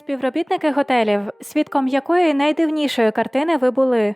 Співробітники готелів, свідком якої найдивнішої картини ви були.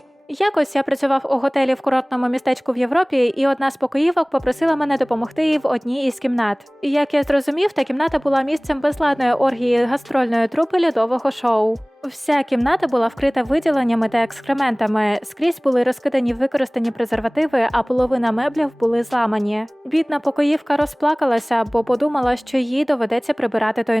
Якось я працював у готелі в курортному містечку в Європі, і одна з покоївок попросила мене допомогти їй в одній із кімнат. Як я зрозумів, та кімната була місцем безладної оргії гастрольної трупи льодового шоу. Вся кімната була вкрита виділеннями та екскрементами. Скрізь були розкидані використані презервативи, а половина меблів були зламані. Бідна покоївка розплакалася, бо подумала, що їй доведеться прибирати той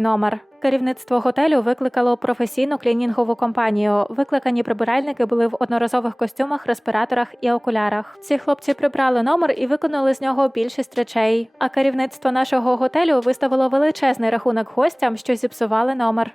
номер. Керівництво готелю викликало професійну клінінгову компанію. Викликані прибиральники були в одноразових костюмах, респіраторах і окулярах. Ці хлопці прибрали номер і виконали з нього більшість речей. А керівництво нашого готелю виставило величезний рахунок гостям, що зіпсували номер.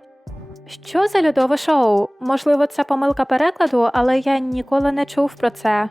Що за льодове шоу? Можливо, це помилка перекладу, але я ніколи не чув про це.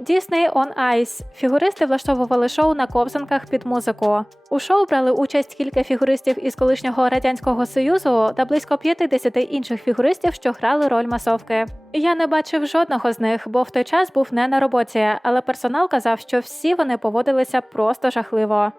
Disney on Ice. Фігуристи влаштовували шоу на ковзанках під музику. У шоу брали участь кілька фігуристів із колишнього радянського союзу та близько 50 інших фігуристів, що грали роль масовки. Я не бачив жодного з них, бо в той час був не на роботі, але персонал казав, що всі вони поводилися просто жахливо.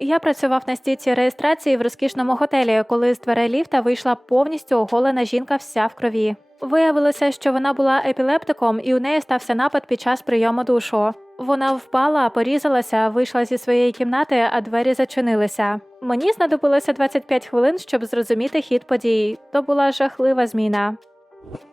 Я працював на стійці реєстрації в розкішному готелі, коли з дверей ліфта вийшла повністю оголена жінка вся в крові. Виявилося, що вона була епілептиком, і у неї стався напад під час прийому душу. Вона впала, порізалася, вийшла зі своєї кімнати, а двері зачинилися. Мені знадобилося 25 хвилин, щоб зрозуміти хід подій. То була жахлива зміна.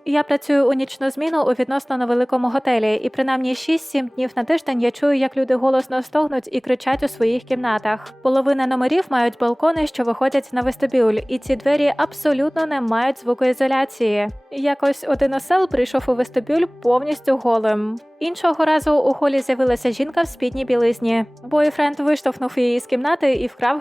Я працюю у нічну зміну у відносно невеликому готелі, і принаймні 6-7 днів на тиждень я чую, як люди голосно стогнуть і кричать у своїх кімнатах. Половина номерів мають балкони, що виходять на вестибюль, і ці двері абсолютно не мають звукоізоляції. Якось один осел прийшов у вестибюль повністю голим. Іншого разу у холі з'явилася жінка в спідній білизні. Бойфренд виштовхнув її з кімнати і вкрав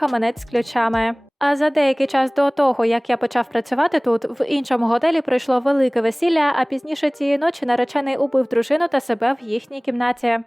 гаманець з ключами. А за деякий час до того, як я почав працювати тут, в іншому готелі пройшло велике весілля, а пізніше цієї ночі наречений убив дружину та себе в їхній кімнаті.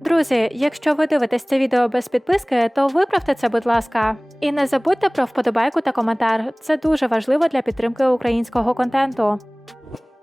Друзі, якщо ви дивитесь це відео без підписки, то виправте це, будь ласка. І не забудьте про вподобайку та коментар. Це дуже важливо для підтримки українського контенту.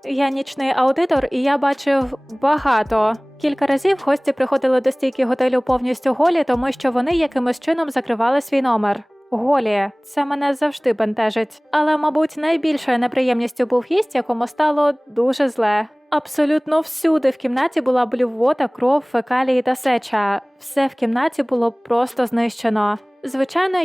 Я нічний аудитор, і я бачив багато. Кілька разів гості приходили до стійки готелю повністю голі, тому що вони якимось чином закривали свій номер. Голі, це мене завжди бентежить. Але, мабуть, найбільшою неприємністю був гість, якому стало дуже зле. Абсолютно всюди в кімнаті була блювота, кров, фекалії та сеча. Все в кімнаті було просто знищено. Звичайно,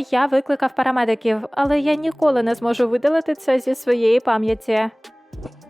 я викликав парамедиків, але я ніколи не зможу видалити це зі своєї пам'яті.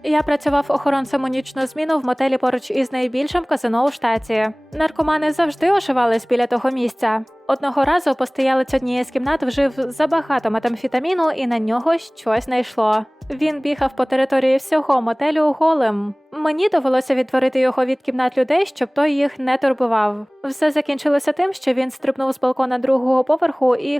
Я працював охоронцем у нічну зміну в мотелі поруч із найбільшим казино у штаті. Наркомани завжди ошивались біля того місця. Одного разу постоялець однієї з кімнат вжив забагато метамфітаміну і на нього щось знайшло. Він бігав по території всього мотелю голим. Мені довелося відтворити його від кімнат людей, щоб той їх не турбував. Все закінчилося тим, що він стрибнув з балкона другого поверху і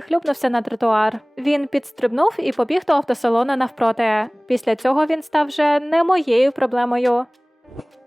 хлюпнувся на тротуар. Він підстрибнув і побіг до автосалону навпроти. Після цього він став вже не моєю проблемою.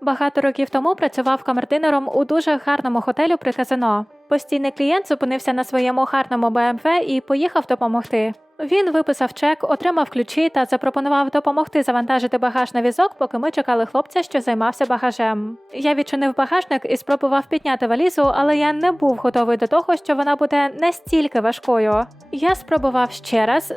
Багато років тому працював камердинером у дуже гарному готелю при казино. Постійний клієнт зупинився на своєму гарному БМВ і поїхав допомогти. Він виписав чек, отримав ключі та запропонував допомогти завантажити багаж на візок, поки ми чекали хлопця, що займався багажем. Я відчинив багажник і спробував підняти валізу, але я не був готовий до того, що вона буде настільки важкою. Я спробував ще раз,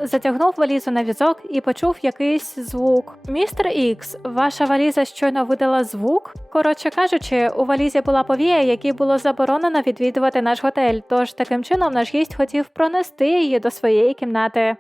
затягнув валізу на візок і почув якийсь звук. Містер Ікс, ваша валіза щойно видала звук? Коротше кажучи, у валізі була повія, якій було заборонено відвідувати наш готель. Тож таким чином наш гість хотів пронести її до своєї кімнати.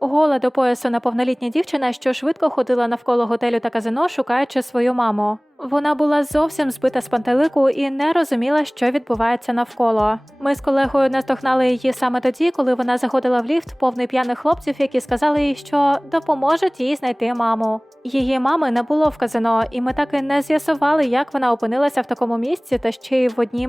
Гола до поясу неповнолітня дівчина, що швидко ходила навколо готелю та казино, шукаючи свою маму. Вона була зовсім збита з пантелику і не розуміла, що відбувається навколо. Ми з колегою наздогнали її саме тоді, коли вона заходила в ліфт, повний п'яних хлопців, які сказали їй, що допоможуть їй знайти маму. Її мами не було в казино, і ми так і не з'ясували, як вона опинилася в такому місці та ще й в одній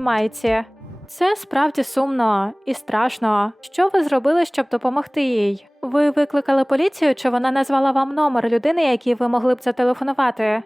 майці. Це справді сумно і страшно. Що ви зробили, щоб допомогти їй? Ви викликали поліцію, чи вона назвала вам номер людини, якій ви могли б зателефонувати?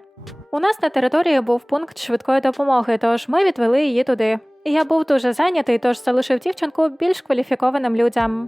У нас на території був пункт швидкої допомоги, тож ми відвели її туди. Я був дуже зайнятий, тож залишив дівчинку більш кваліфікованим людям.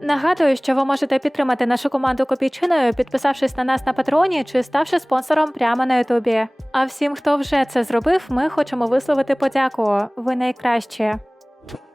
Нагадую, що ви можете підтримати нашу команду копійчиною, підписавшись на нас на патреоні чи ставши спонсором прямо на Ютубі. А всім, хто вже це зробив, ми хочемо висловити подяку. Ви найкращі.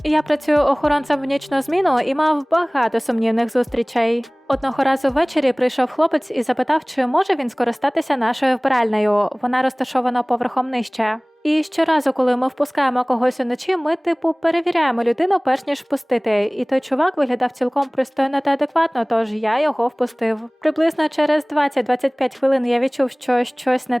Я працюю охоронцем в нічну зміну і мав багато сумнівних зустрічей. Одного разу ввечері прийшов хлопець і запитав, чи може він скористатися нашою вбиральнею. Вона розташована поверхом нижче. І щоразу, коли ми впускаємо когось уночі, ми, типу, перевіряємо людину, перш ніж впустити. І той чувак виглядав цілком пристойно та адекватно, тож я його впустив. Приблизно через 20-25 хвилин я відчув, що щось не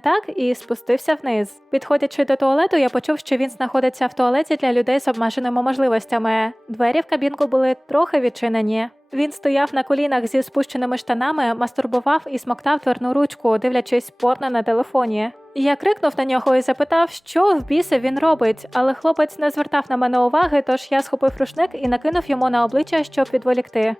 так, і спустився вниз. Підходячи до туалету, я почув, що він знаходиться в туалеті для людей з обмеженими можливостями. Двері в кабінку були трохи відчинені. Він стояв на колінах зі спущеними штанами, мастурбував і смоктав дверну ручку, дивлячись порно на телефоні. Я крикнув на нього і запитав, що в біса він робить, але хлопець не звертав на мене уваги, тож я схопив рушник і накинув йому на обличчя, щоб відволікти.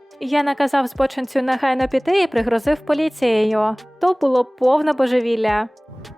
Я наказав збочинцю негайно піти і пригрозив поліцією. То було повне божевілля.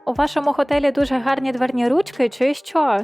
У вашому готелі дуже гарні дверні ручки, чи що?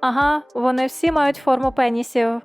Ага, вони всі мають форму пенісів.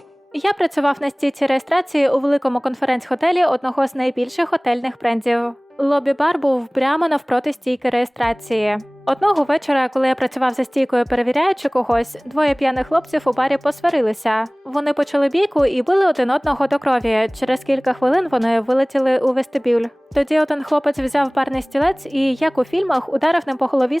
Я працював на стійці реєстрації у великому конференц-готелі одного з найбільших готельних брендів. Лобі-бар був прямо навпроти стійки реєстрації. Одного вечора, коли я працював за стійкою, перевіряючи когось, двоє п'яних хлопців у барі посварилися. Вони почали бійку і били один одного до крові. Через кілька хвилин вони вилетіли у вестибюль. Тоді один хлопець взяв барний стілець і, як у фільмах, ударив ним по голові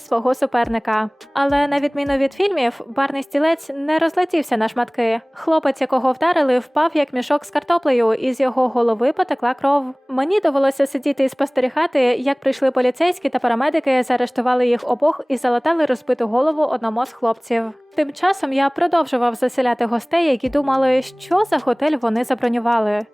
свого суперника. Але на відміну від фільмів, барний стілець не розлетівся на шматки. Хлопець, якого вдарили, впав як мішок з картоплею, і з його голови потекла кров. Мені довелося сидіти і спостерігати, як прийшли поліцейські та парамедики, заарештували їх обох і залатали розбиту голову одному з хлопців. Тим часом я продовжував заселяти гостей, які думали, що за готель вони забронювали.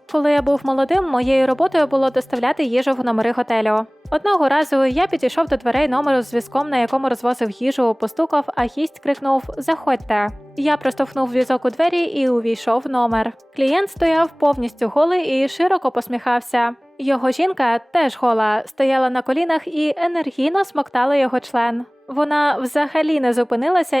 Коли я був молодим, моєю роботою було доставляти їжу в номери готелю. Одного разу я підійшов до дверей номеру з зв'язком, на якому розвозив їжу, постукав, а гість крикнув Заходьте. Я проштовхнув візок у двері і увійшов в номер. Клієнт стояв повністю голий і широко посміхався. Його жінка, теж гола, стояла на колінах і енергійно смоктала його член. Вона взагалі не зупинилася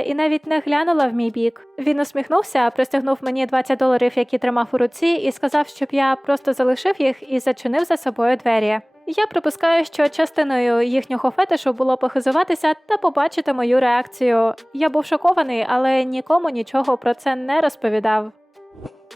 і навіть не глянула в мій бік. Він усміхнувся, простягнув мені 20 доларів, які тримав у руці, і сказав, щоб я просто залишив їх і зачинив за собою двері. Я припускаю, що частиною їхнього фетишу було похизуватися та побачити мою реакцію. Я був шокований, але нікому нічого про це не розповідав.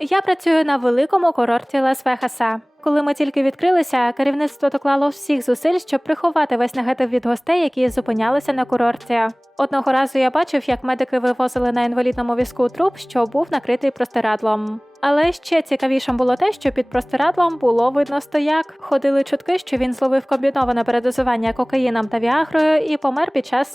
Я працюю на великому курорті Лас-Вегаса. Коли ми тільки відкрилися, керівництво доклало всіх зусиль, щоб приховати весь негатив від гостей, які зупинялися на курорті. Одного разу я бачив, як медики вивозили на інвалідному візку труп, що був накритий простирадлом. Але ще цікавішим було те, що під простирадлом було видно стояк. Ходили чутки, що він зловив комбіноване передозування кокаїном та віагрою і помер під час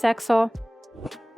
сексу.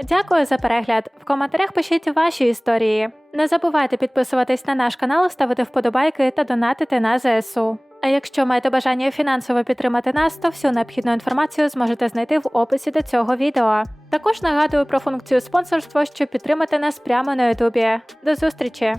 Дякую за перегляд. В коментарях пишіть ваші історії. Не забувайте підписуватись на наш канал, ставити вподобайки та донатити на ЗСУ. А якщо маєте бажання фінансово підтримати нас, то всю необхідну інформацію зможете знайти в описі до цього відео. Також нагадую про функцію спонсорства, щоб підтримати нас прямо на Ютубі. До зустрічі!